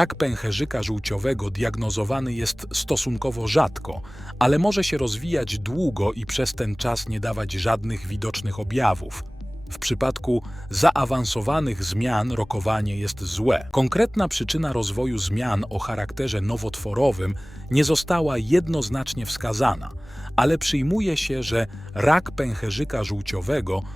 Rak pęcherzyka żółciowego diagnozowany jest stosunkowo rzadko, ale może się rozwijać długo i przez ten czas nie dawać żadnych widocznych objawów. W przypadku zaawansowanych zmian rokowanie jest złe. Konkretna przyczyna rozwoju zmian o charakterze nowotworowym nie została jednoznacznie wskazana, ale przyjmuje się, że rak pęcherzyka żółciowego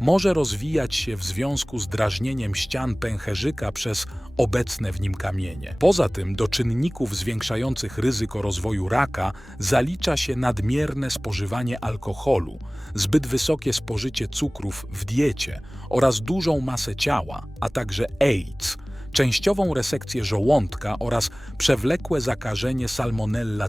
może rozwijać się w związku z drażnieniem ścian pęcherzyka przez obecne w nim kamienie. Poza tym do czynników zwiększających ryzyko rozwoju raka zalicza się nadmierne spożywanie alkoholu, zbyt wysokie spożycie cukrów w diecie oraz dużą masę ciała, a także AIDS, częściową resekcję żołądka oraz przewlekłe zakażenie Salmonella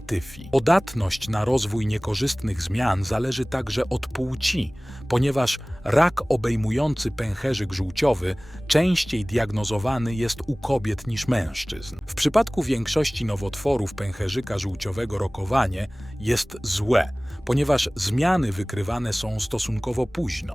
typhi. Podatność na rozwój niekorzystnych zmian zależy także od płci, ponieważ rak obejmujący pęcherzyk żółciowy częściej diagnozowany jest u kobiet niż mężczyzn. W przypadku większości nowotworów pęcherzyka żółciowego rokowanie jest złe, ponieważ zmiany wykrywane są stosunkowo późno.